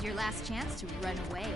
is your last chance to run away.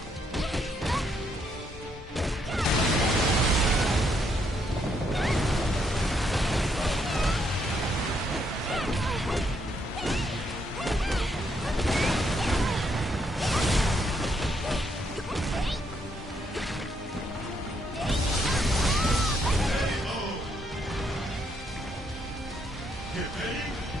Ready?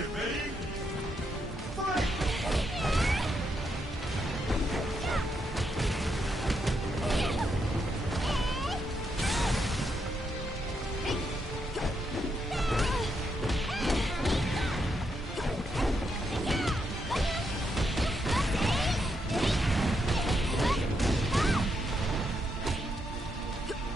Amazing.